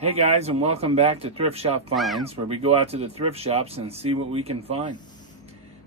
Hey guys, and welcome back to Thrift Shop Finds, where we go out to the thrift shops and see what we can find.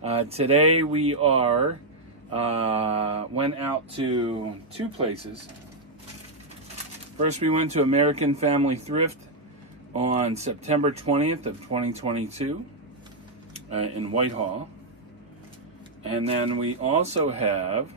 Uh, today we are uh, went out to two places. First, we went to American Family Thrift on September 20th of 2022 uh, in Whitehall, and then we also have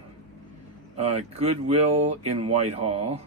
uh, Goodwill in Whitehall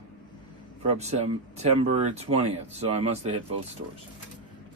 from September 20th. So I must have hit both stores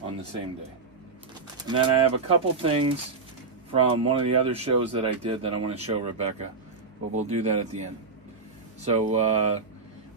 on the same day. And then I have a couple things from one of the other shows that I did that I want to show Rebecca, but we'll do that at the end. So uh,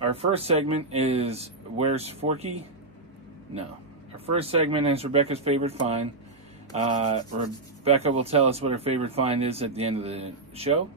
our first segment is Where's Forky? No. Our first segment is Rebecca's favorite find. Uh, Rebecca will tell us what her favorite find is at the end of the show.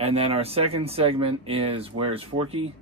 And then our second segment is Where's Forky?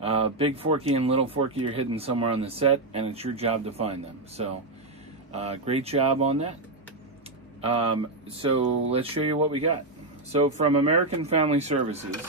Uh, Big Forky and Little Forky are hidden somewhere on the set, and it's your job to find them. So, uh, great job on that. Um, so, let's show you what we got. So, from American Family Services,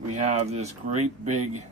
we have this great big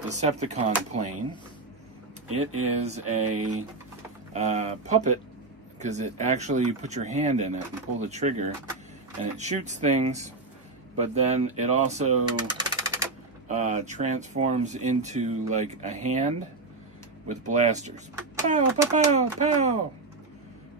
Decepticon plane. It is a uh, puppet because it actually you put your hand in it and pull the trigger, and it shoots things, but then it also uh, transforms into like a hand with blasters. Pow, pow, pow, pow.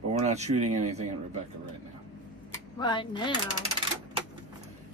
But we're not shooting anything at Rebecca right now. Right now.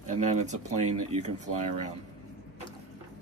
And then it's a plane that you can fly around.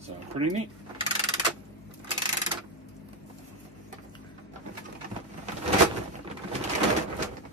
So pretty neat.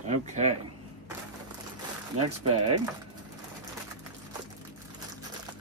Okay. Next bag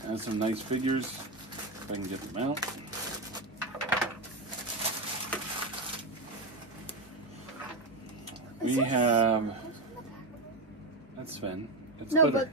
has some nice figures. If I can get them out. We have. That's Sven. It's No, Glitter.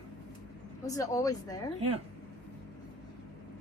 but was it always there? Yeah.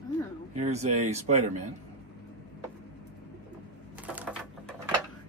Oh. Here's a Spider-Man.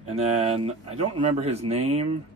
And then I don't remember his name.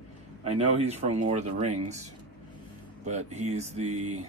I know he's from Lord of the Rings, but he's the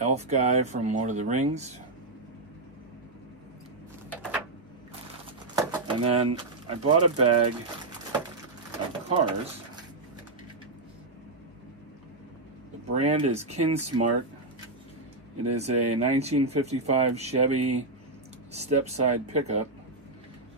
elf guy from Lord of the Rings. And then I bought a bag of cars. The brand is Kinsmart. It is a 1955 Chevy step-side pickup.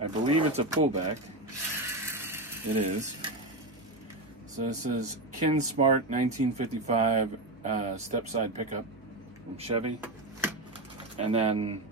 I believe it's a pullback. It is. So this is Kinsmart 1955 uh, step-side pickup from Chevy. And then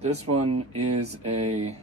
this one is a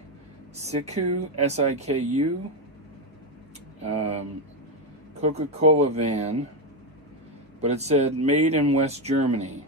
Siku, S-I-K-U, um, Coca-Cola van, but it said made in West Germany,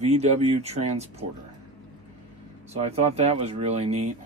VW Transporter. So I thought that was really neat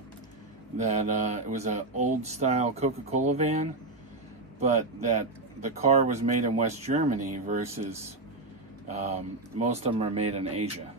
that uh, it was an old style Coca-Cola van, but that the car was made in West Germany versus um, most of them are made in Asia.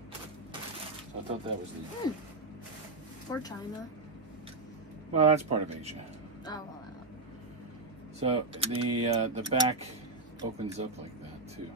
So I thought that was neat. Hmm. Or China. Well, that's part of Asia. Oh, well. So the uh, the back opens up like that too.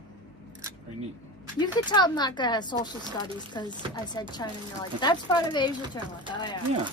It's pretty neat. You could tell I'm not good at social studies because I said China and you're like, that's part of Asia too. Like, oh yeah. Yeah.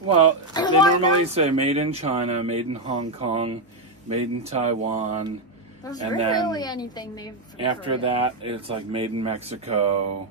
Well, they normally say made in China, made in Hong Kong, made in Taiwan. There's And then really anything made After that, it's like made in Mexico,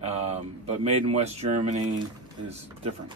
um, but made in West Germany is different.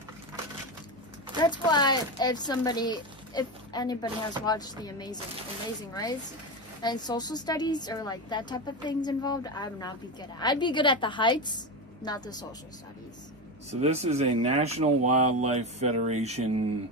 That's why if somebody, if anybody has watched the Amazing Amazing Race and social studies or like that type of things involved, I would not be good at. I'd be good at the heights, not the social studies. So this is a National Wildlife Federation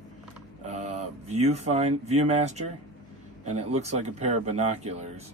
uh, viewfind ViewMaster, and it looks like a pair of binoculars,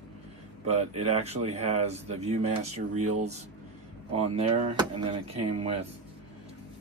but it actually has the ViewMaster reels on there, and then it came with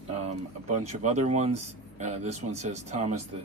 um, a bunch of other ones. Uh, this one says Thomas the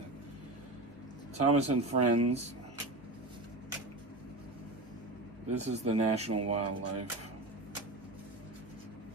Thomas and Friends. This is the National Wildlife.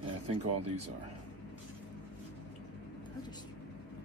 Yeah, I think all these are.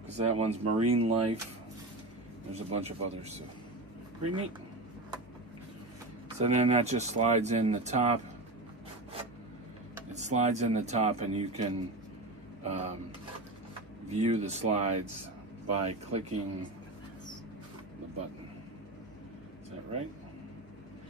Because that one's Marine Life. There's a bunch of others, so pretty neat. So then that just slides in the top. It slides in the top, and you can um, view the slides by clicking the button. Is that right?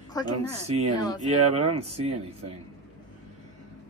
I Clicking don't that. see any. thing. Yeah, but I don't see anything.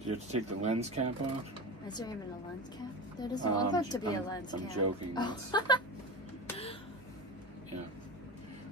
Do you have to take the lens cap off? Is there even a lens cap? There doesn't Um, look like to be a I'm- lens I'm cap. joking. Oh. It's-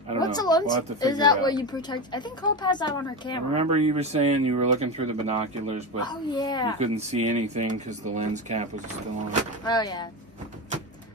I don't What's know. a lens? We'll have to figure Is that where you protect? I think Hope has that on her I camera. remember you were saying you were looking through the binoculars, but Oh you couldn't see anything because the lens cap was still on. Oh yeah.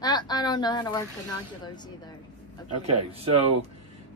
I, I don't know how to work binoculars either. Okay, so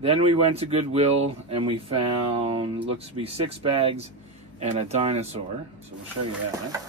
then we went to Goodwill and we found looks to be six bags and a dinosaur. So we'll show you that.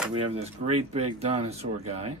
So we have this great big dinosaur guy.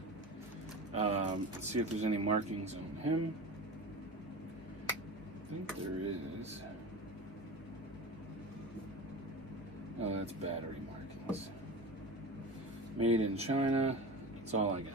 Um, let's see if there's any markings on him. I think there is. Oh, that's battery markings. Made in China. That's all I got.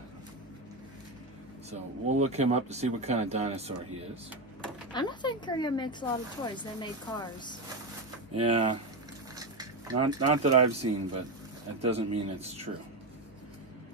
So we'll look him up to see what kind of dinosaur he is. I don't think Korea makes a lot of toys. They make cars. Yeah. Not not that I've seen, but that doesn't mean it's true.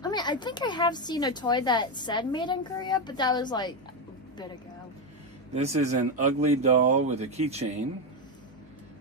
I mean, I think I have seen a toy that said made in Korea, but that was like a bit ago. This is an ugly doll with a keychain.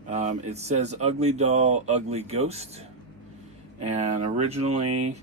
Um, it says ugly doll, ugly ghost. And originally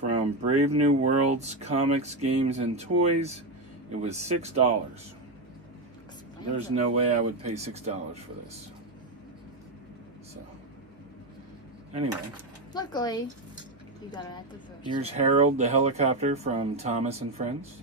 from Brave New Worlds Comics, Games, and Toys, it was $6. There's no way I would pay $6 for this. So, anyway, Luckily, you got it at the first. here's Harold the helicopter from Thomas and Friends.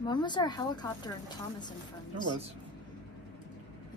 When was there a helicopter in Thomas and Friends? There was.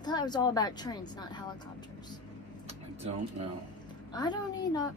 I thought it was all about trains, not helicopters. I don't know. I don't need. Uh,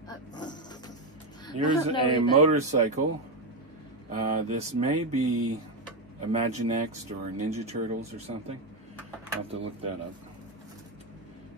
Here's a either. motorcycle. Uh, this may be Imaginext or Ninja Turtles or something. I'll have to look that up.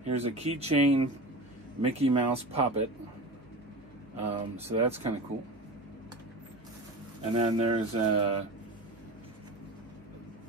Here's a keychain Mickey Mouse Pop It. Um, so that's kind of cool. And then there's a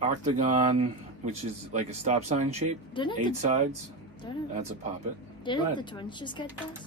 octagon, which is like a stop sign shape, didn't eight the, sides. didn't, That's a pop it. didn't the twins just get this?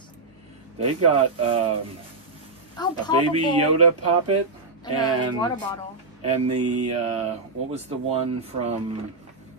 They got um, Oh, a baby. Yoda pop it and, and water bottle. and the uh, what was the one from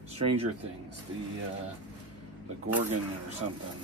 Stranger Things? The uh, the Gorgon or something.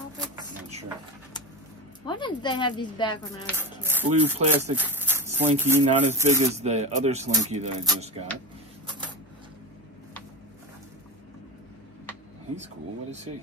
I'm not sure. Why did they have these back when I was a kid? Blue plastic slinky, not as big as the other slinky that I just got. He's cool. What is he? It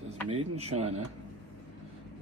says made in China.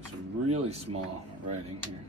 There's some really small writing here.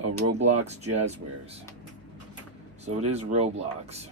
Oh, Roblox Jazzwares. So it is Roblox.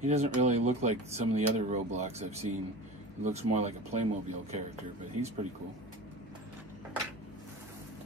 He doesn't really look like some of the other Roblox I've seen. He looks more like a Playmobil character, but he's pretty cool.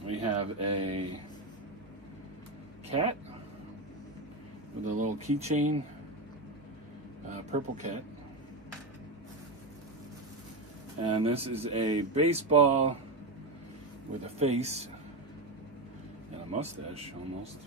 We have a cat with a little keychain, uh, purple cat. And this is a baseball with a face and a mustache almost.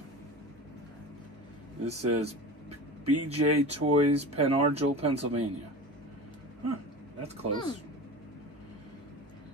This says BJ Toys, Pen Argyl, Pennsylvania. Huh, that's close.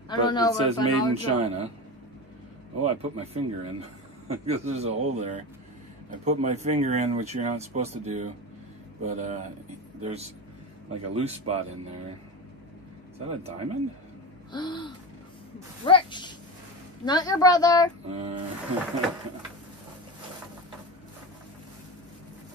I don't know it says made in China. Oh, I put my finger in because there's a hole there. I put my finger in, which you're not supposed to do, but uh, there's like a loose spot in there. Is that a diamond? Rich, not your brother. Uh,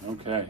okay.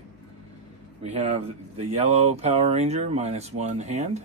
We have the yellow Power Ranger minus one hand.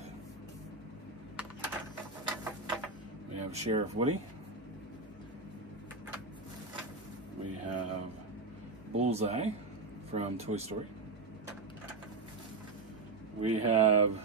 We have Sheriff Woody. We have Bullseye from Toy Story. We have.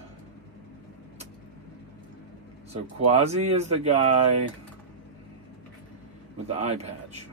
So Kwazii is the guy with the eye patch.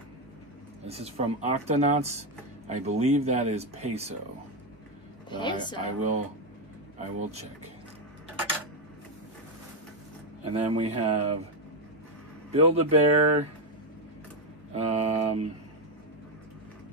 This is from Octonauts. I believe that is peso. But I- Peso? I, will I will check. And then we have Build a Bear um,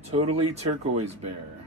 Totally Turquoise Bear.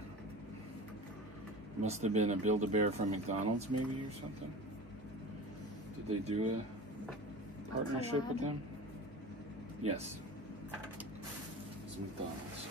Must have been a Build a Bear from McDonald's, maybe, or something. Did they do a partnership with them? Yes. It's McDonald's.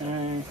Okay.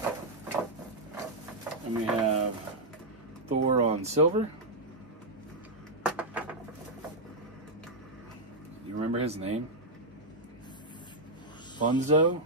And we have Thor on silver. You remember his name? Funzo?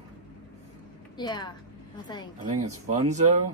Yeah, I think. I think it's Funzo.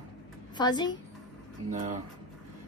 Fuzzy? No.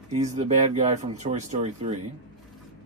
He's the bad guy from Toy Story 3.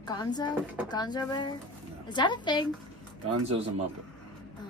Gonzo? Gonzo Bear? No. Is that a thing? Gonzo's a Muppet. Oh.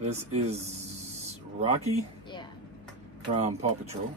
This is Rocky Yeah. from Paw Patrol.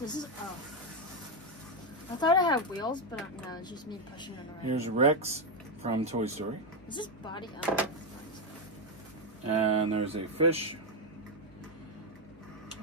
This is oh. I thought it had wheels, but uh, no, it's just me pushing it around. Here's Rex from Toy Story. Is this body? Oh. And there's a fish.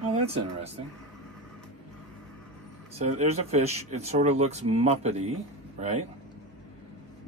Oh, that's interesting. So there's a fish. It sort of looks Muppety, right?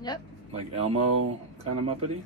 Yep. Like Elmo kind of Muppety.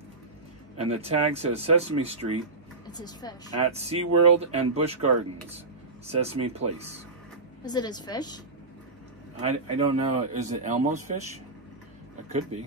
And the tag says Sesame Street It's his fish. at SeaWorld and Busch Gardens, Sesame Place. Is it his fish? I, I don't know. Is it Elmo's fish? It could be.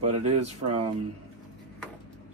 But it is from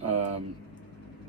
um,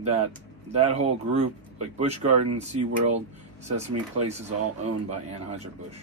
that that whole group, like Busch Gardens, SeaWorld, Sesame Place is all owned by Anheuser-Busch.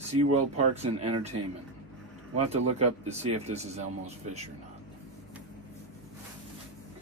SeaWorld Parks and Entertainment. We'll have to look up to see if this is Elmo's fish or not.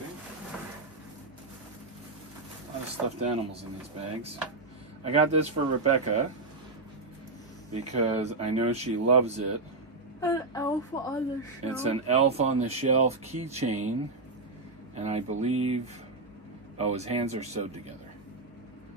Okay. A lot of stuffed animals in these bags. I got this for Rebecca because I know she loves it. An elf on the shelf. It's an elf on the shelf keychain, and I believe, oh, his hands are sewed together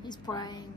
He's praying.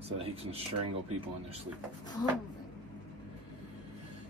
so that he can strangle people in their sleep. Oh,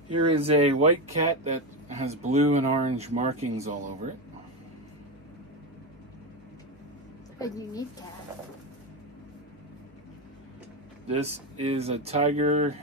Here is a white cat that has blue and orange markings all over it. a unique cat. This is a tiger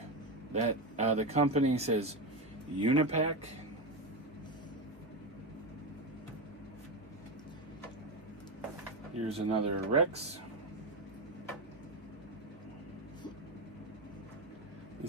that uh, the company says Unipak. Here's another Rex.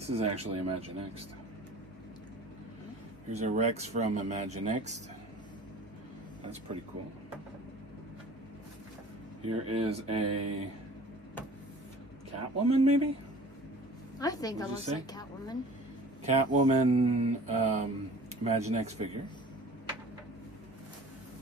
This is actually Imagine Imaginext. Here's a Rex from Imagine Imaginext. That's pretty cool. Here is a Catwoman, maybe? I think that looks like Catwoman. Catwoman um, Imaginext figure.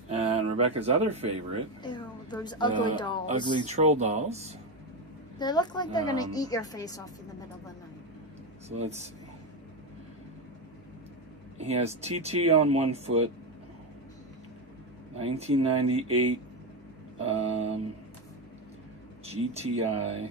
And Rebecca's other favorite, Ew, those ugly dolls. Ugly troll dolls. They look like they're Um, gonna eat your face off in the middle of the night. So let's see. He has TT on one foot. 1998 um, GTI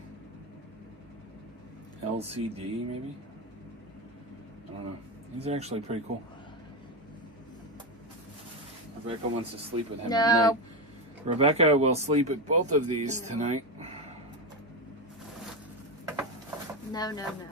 LCD, maybe? I don't know. He's actually pretty cool. Rebecca wants to sleep with him at No. night. Rebecca will sleep with both of these No. tonight. No, no, no.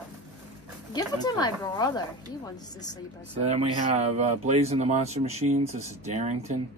Give it to my brother. He wants to sleep So then we have uh, Blaze and the Monster Machines. This is Darington.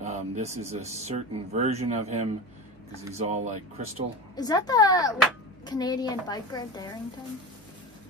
Um, this is a certain version of him because he's all like crystal. Is that the Canadian biker Darington?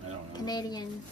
I don't know. Canadian.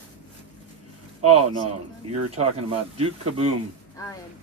Oh no, you're talking about Duke Kaboom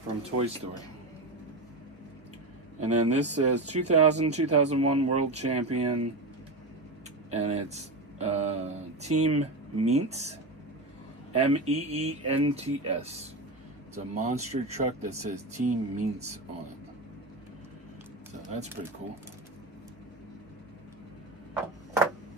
from Toy Story. And then this says 2000 2001 World Champion, and it's uh, Team Meents, M E E N T S. It's a monster truck that says Team Meents on it. So that's pretty cool.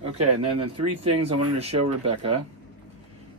Okay, and then the three things I wanted to show Rebecca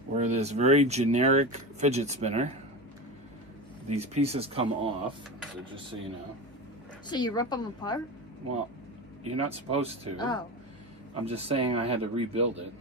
were this very generic fidget spinner. These pieces come off, so just so you know. So you rip them apart? Well, you're not supposed to. Oh. I'm just saying I had to rebuild it.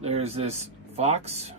There's this fox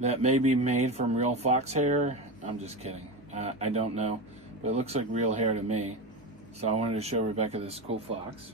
that may be made from real fox hair. I'm just kidding. Uh, I don't know, but it looks like real hair to me. So I wanted to show Rebecca this cool fox.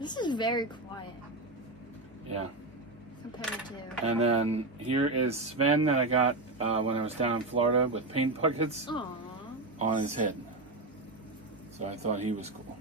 This is very quiet Yeah. compared to. And then here is Sven that I got uh, when I was down in Florida with paint buckets Aww. on his head. So I thought he was cool.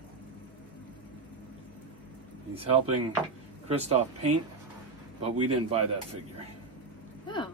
He's helping Kristoff paint, but we didn't buy that figure. Oh,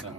So,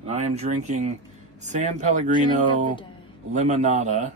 and I am drinking San Pellegrino limonata.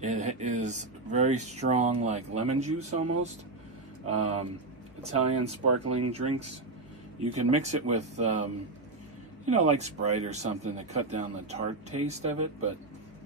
It is very strong, like lemon juice almost. Um, Italian sparkling drinks. You can mix it with, um, you know, like Sprite or something to cut down the tart taste of it. But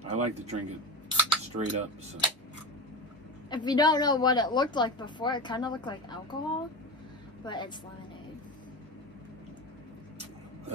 I like to drink it straight up. So If you don't know what it looked like before, it kind of looked like alcohol, but it's lemonade.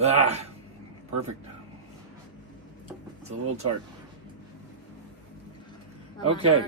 ah, perfect. It's a little tart. Okay.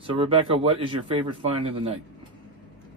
So Rebecca, what is your favorite find of the night?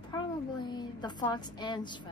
Probably the Fox and Sven.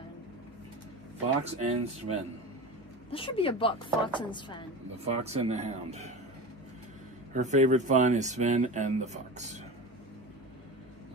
Fox and Sven. This should be a book, Fox and Sven. The Fox and the Hound. Her favorite find is Sven and the Fox.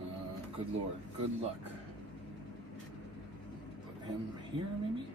Uh, good lord, good luck. Him here, maybe?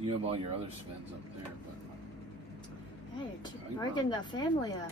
You have all your other Svens up there, but Hey, t- I know. breaking the family up.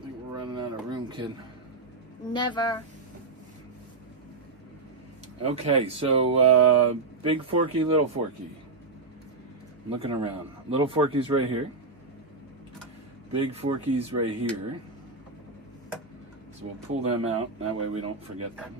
I think we're running out of room, kid. Never. Okay, so uh, big Forky, little Forky. I'm looking around. Little Forky's right here. Big Forky's right here. So we'll pull them out. That way we don't forget them.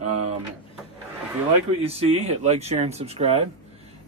Um, if you like what you see, hit like, share, and subscribe.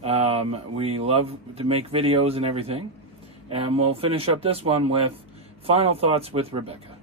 Um, we love to make videos and everything. And we'll finish up this one with final thoughts with Rebecca.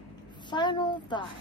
Final thoughts.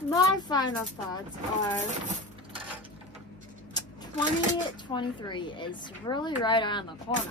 My final thoughts are 2023 is really right around the corner.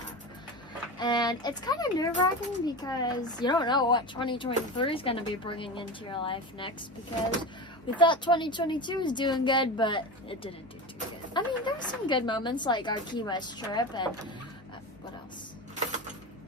And it's kind of nerve wracking because you don't know what 2023 is going to be bringing into your life next because we thought 2022 was doing good, but it didn't do too good. I mean, there were some good moments like our Key West trip and uh, what else?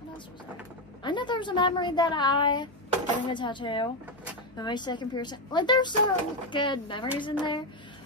What else was there? I know there was a memory that I getting a tattoo. My second piercing. Like there's some good memories in there,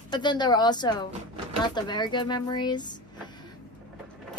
but then there were also not the very good memories.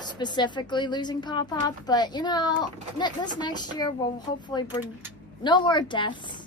Specifically losing Pop Pop, but you know, this next year will hopefully bring no more deaths,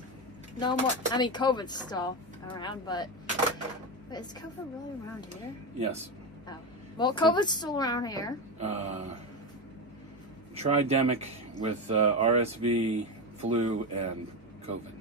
no more. I mean, COVID's still around, but wait, is COVID really around here? Yes. Oh. Well, COVID's still around here. uh, tridemic with uh, RSV, flu, and COVID.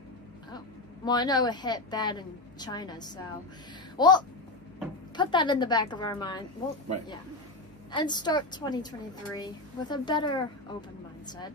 Oh. Well, I know it hit bad in China, so well, put that in the back of our mind. Well, Right. yeah, and start 2023 with a better open mindset,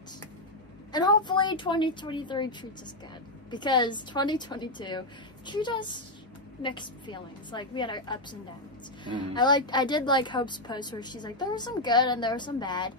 and hopefully 2023 treats us good because 2022 treated us mixed feelings. Like we had our ups and downs. Mhm. I like I did like Hope's post where she's like there was some good and there was some bad,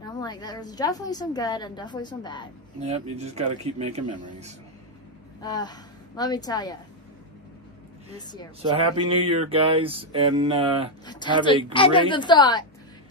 and I'm like there's definitely some good and definitely some bad. Yep, you just got to keep making memories. Uh, let me tell you, this year. So happy New Year, guys, and uh, have a it. End of the thought.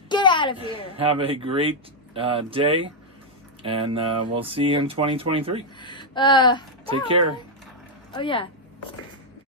Get out of here. have a great uh, day, and uh, we'll see you in 2023. Uh, Take care. Oh yeah,